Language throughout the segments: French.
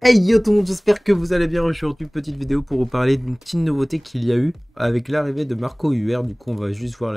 Hey yo tout le monde, j'espère que vous allez bien. Aujourd'hui, petite vidéo pour vous parler d'une petite nouveauté qu'il y a eu avec l'arrivée de Marco UR, du coup on va juste voir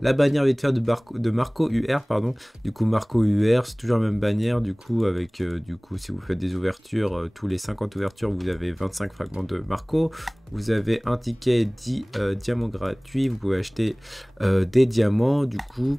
la, bannière vite fait de, de Marco UR, pardon, du coup Marco UR c'est toujours la même bannière, du coup avec, euh, du coup si vous faites des ouvertures, euh, tous les 50 ouvertures vous avez 25 fragments de Marco, vous avez un ticket 10 euh, diamants gratuits, vous pouvez acheter des diamants, du coup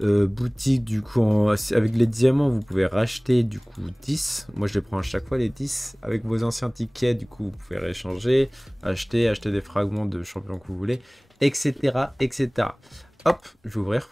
euh, boutique du coup avec les diamants vous pouvez racheter du coup 10 moi je les prends à chaque fois les 10 avec vos anciens tickets du coup vous pouvez rééchanger acheter acheter des fragments de champions que vous voulez etc etc hop je vais ouvrir.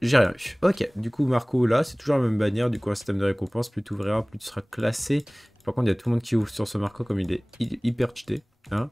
J'ai rien eu. Ok du coup Marco là c'est toujours la même bannière. Du coup un système de récompense. Plus tu ouvriras plus tu seras classé. Par contre il y a tout le monde qui ouvre sur ce Marco comme il est hyper cheaté hein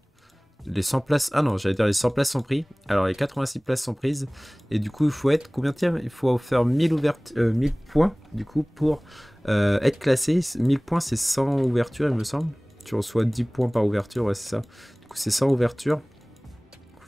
les 100 places... Ah non, j'allais dire les 100 places sont prises. Alors, les 86 places sont prises. Et du coup, il faut être... Combien de Il faut faire 1000, ouvertes, 1000 points, du coup, pour euh, être classé. 1000 points, c'est 100 ouvertures, il me semble. Tu reçois 10 points par ouverture, ouais, c'est ça. Du coup, c'est 100 ouvertures.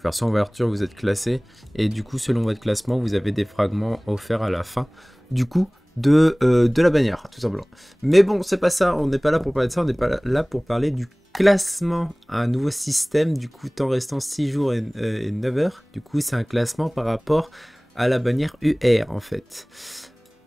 Faire 100 ouvertures, vous êtes classé. Et du coup, selon votre classement, vous avez des fragments offerts à la fin. Du coup, de, euh, de la bannière, tout simplement. Mais bon, c'est pas ça, on n'est pas là pour parler de ça, on n'est pas là pour parler du classement, un nouveau système, du coup, temps restant 6 jours et, 9 euh, heures. Du coup, c'est un classement par rapport à la bannière UR, en fait.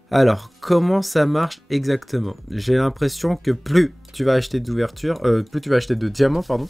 Alors, comment ça marche exactement? J'ai l'impression que plus tu vas acheter d'ouverture, euh, plus tu vas acheter de diamants, pardon,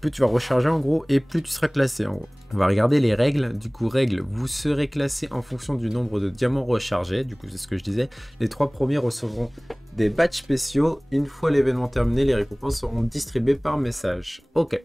plus tu vas recharger en gros, et plus tu seras classé en gros. On va regarder les règles. Du coup, règles, vous serez classé en fonction du nombre de diamants rechargés. Du coup, c'est ce que je disais. Les trois premiers recevront des badges spéciaux. Une fois l'événement terminé, les récompenses seront distribuées par message. Ok.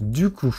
Du coup,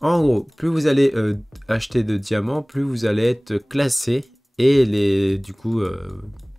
en gros, plus vous allez euh, acheter de diamants, plus vous allez être classé. Et les, du coup, euh,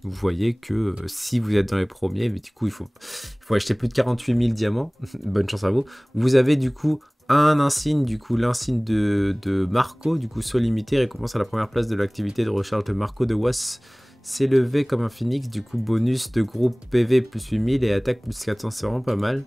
vous voyez que euh, si vous êtes dans les premiers, mais du coup, il faut, il faut acheter plus de 48 000 diamants. Bonne chance à vous. Vous avez du coup un insigne, du coup l'insigne de, Marco, du coup soit limité, récompense à la première place de l'activité de recharge de Marco de Was s'élever comme un phoenix, du coup bonus de groupe PV plus 8000 et attaque plus 400, c'est vraiment pas mal.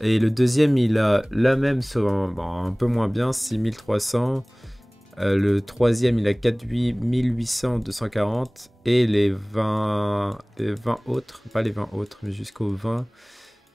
Et le deuxième il a la même, sauf un, peu moins bien, 6300. Euh, le troisième il a 4800 240 et les 20, les 20 autres, pas les 20 autres mais jusqu'au 20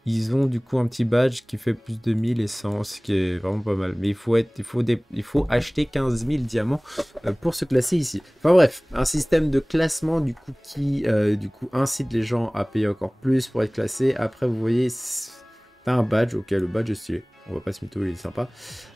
ils ont du coup un petit badge qui fait plus de 1000 et 100, ce qui est vraiment pas mal. Mais il faut, être, il faut, il faut acheter 15 000 diamants euh, pour se classer ici. Enfin bref, un système de classement du coup qui euh, du coup incite les gens à payer encore plus pour être classés. Après vous voyez, t'as un badge, ok le badge est stylé. On va pas se mytho, il est sympa.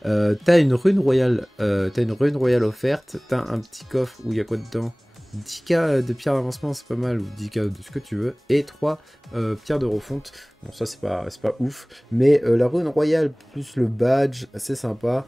Euh, t'as une rune royale, t'as une rune royale offerte. T'as un petit coffre où il y a quoi dedans? 10k de pierres d'avancement, c'est pas mal, ou 10k de ce que tu veux, et 3 euh, pierres de refonte. Bon, ça, c'est pas, pas ouf, mais euh, la rune royale plus le badge, c'est sympa.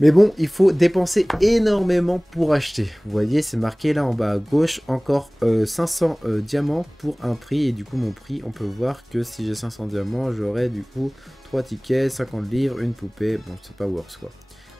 Mais bon, il faut dépenser énormément pour acheter. Vous voyez, c'est marqué là en bas à gauche, encore 500 euh, diamants pour un prix. Et du coup, mon prix, on peut voir que si j'ai 500 diamants, j'aurai du coup 3 tickets, 50 livres, une poupée. Bon, c'est pas worse quoi.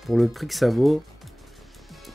Pour le prix que ça vaut,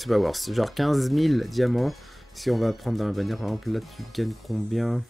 voir, c'est genre 15 000 diamants. Si on va prendre dans la bannière, par exemple, là, tu gagnes combien?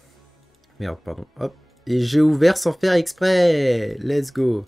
Merde, pardon. Hop. Et j'ai ouvert sans faire exprès. Let's go.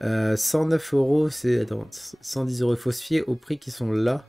109 euh, euros, c'est... Attends, 110 euros. Il faut se fier aux prix qui sont là.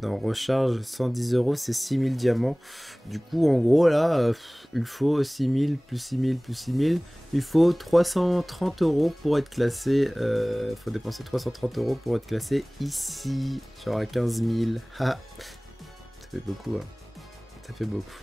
Dans recharge, 110 euros, c'est 6000 diamants. Du coup, en gros, là, euh, il faut 6000 plus 6000 plus 6000. Il faut 330 euros pour être classé. Il euh, faut dépenser 330 euros pour être classé ici. Genre à 15 000. ça fait beaucoup. Hein. Ça fait beaucoup.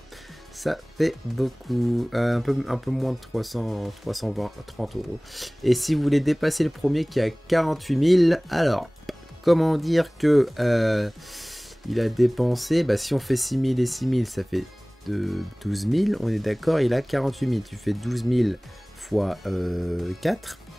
Ça fait beaucoup. Euh, un, peu, moins de 300, 320, 30 euros. Et si vous voulez dépasser le premier qui est à 48 000, alors, comment dire que il a dépensé, bah, si on fait 6000 et 6000, ça fait de 12 000, on est d'accord, il a 48 000. Tu fais 12 000 fois 4, euh,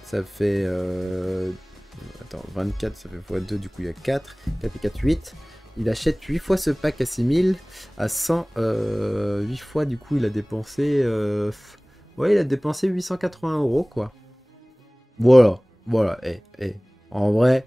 ça fait... Euh, attends, 24, ça fait fois 2, du coup il y a 4. 4 et 4, 8. Il achète 8 fois ce pack à 6000, à 100, 8 euh, fois du coup il a dépensé... ouais, il a dépensé 880 euros quoi. Voilà, voilà, et eh, eh. en vrai,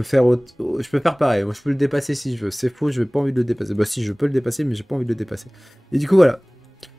faire je peux faire pareil. Moi, je peux le dépasser si je veux. C'est faux, je n'ai pas envie de le dépasser. Bah si, je peux le dépasser, mais j'ai pas envie de le dépasser. Et du coup, voilà.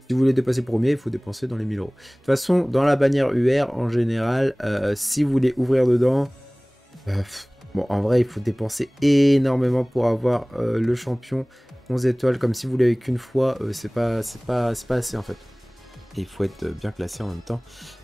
Si vous voulez dépasser premier, il faut dépenser dans les 1000 euros. De toute façon, dans la bannière UR, en général, euh, si vous voulez ouvrir dedans, euh, bon, en vrai, il faut dépenser énormément pour avoir euh, le champion 11 étoiles. Comme si vous l'avez qu'une fois, c'est pas, pas, pas assez en fait. Il faut être bien classé en même temps.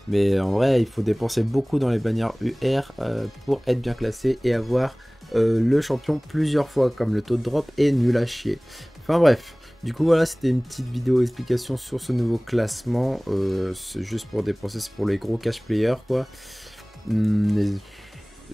Mais en vrai, il faut dépenser beaucoup dans les bannières UR pour être bien classé et avoir le champion plusieurs fois, comme le taux de drop est nul à chier. Enfin bref, du coup voilà, c'était une petite vidéo explication sur ce nouveau classement. c'est juste pour dépenser, c'est pour les gros cash players quoi. Hmm,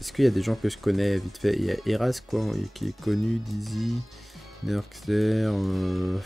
est-ce qu'il y a des gens que je connais vite fait? Il y a Eras quoi, qui est connu, Dizzy, Nerxler, euh,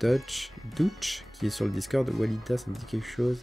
Dutch, Dutch, qui est sur le Discord, Walida, ça me dit quelque chose,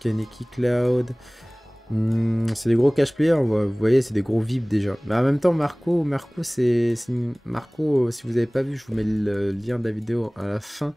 Kaneki Cloud. Hmm, c'est des gros cash players, vous voyez, c'est des gros VIP déjà. Mais en même temps, Marco, Marco, c'est Marco. Si vous n'avez pas vu, je vous mets le lien de la vidéo à la fin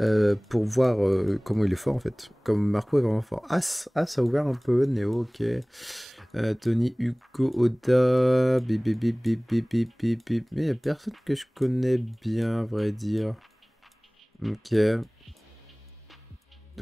euh, pour voir euh, comment il est fort en fait. Comme Marco est vraiment fort. As, As a ouvert un peu, Néo, ok. Euh, Tony, Hugo, Oda, bébé, bébé, bébé, bébé. Mais il n'y a personne que je connais bien, à vrai dire. Ok.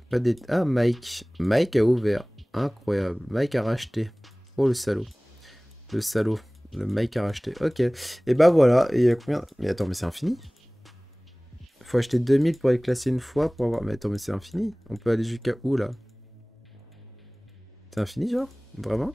Pas des... Ah, Mike. Mike a ouvert. Incroyable. Mike a racheté. Oh, le salaud. Le salaud. Le Mike a racheté. Ok. Et bah voilà. Et il y a combien? Mais attends, mais c'est infini Faut acheter 2000 pour être classé une fois pour avoir... Mais attends, mais c'est infini. On peut aller jusqu'à où, là? C'est infini, genre? Vraiment?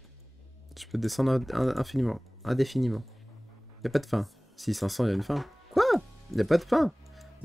Je peux descendre infiniment, indéfiniment. Il a pas de fin. Si 500, il y a une fin. Quoi? N'y a pas de fin.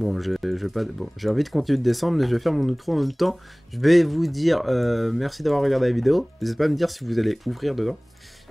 Bon, je, pas. Bon, j'ai envie de continuer de descendre, mais je vais faire mon outro en même temps. Je vais vous dire euh, merci d'avoir regardé la vidéo. N'hésitez pas à me dire si vous allez ouvrir dedans.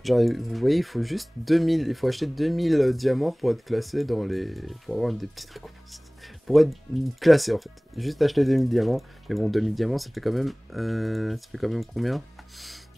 Genre, vous voyez, il faut juste 2000, il faut acheter 2000 diamants pour être classé dans les, pour avoir des petites récompenses, pour être classé en fait. Juste acheter 2000 diamants, mais bon, 2000 diamants, ça fait quand même, euh, ça fait quand même combien?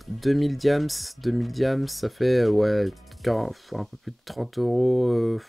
2000 diams, 2000 diams, ça fait, euh, ouais, un peu plus de 30 euros.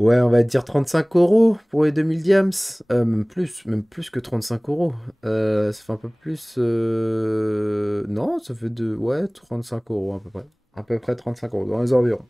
Euh, ouais, on va dire 35 euros pour les 2000 diams. Euh, même plus, même plus que 35 euros. ça fait un peu plus... Non, ça fait de... Ouais, 35 euros à peu près à peu près 35 euros, dans les environs.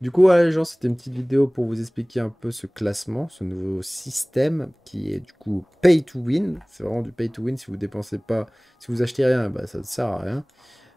Du coup, voilà les gens, c'était une petite vidéo pour vous expliquer un peu ce classement, ce nouveau système qui est du coup pay to win. C'est vraiment du pay to win. Si vous dépensez pas, si vous achetez rien, bah, ça ne sert à rien.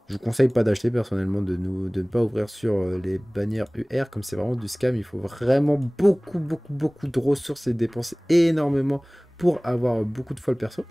Je vous conseille pas d'acheter personnellement, de, nous, de ne pas ouvrir sur euh, les bannières UR, comme c'est vraiment du scam. Il faut vraiment beaucoup, beaucoup, beaucoup de ressources et dépenser énormément pour avoir beaucoup de fois le perso.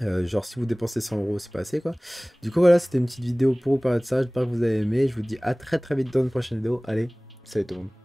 Euh, genre si vous dépensez 100 euros, c'est pas assez quoi. Du coup voilà, c'était une petite vidéo pour vous parler de ça. J'espère que vous avez aimé. Je vous dis à très très vite dans une prochaine vidéo. Allez, salut tout le monde.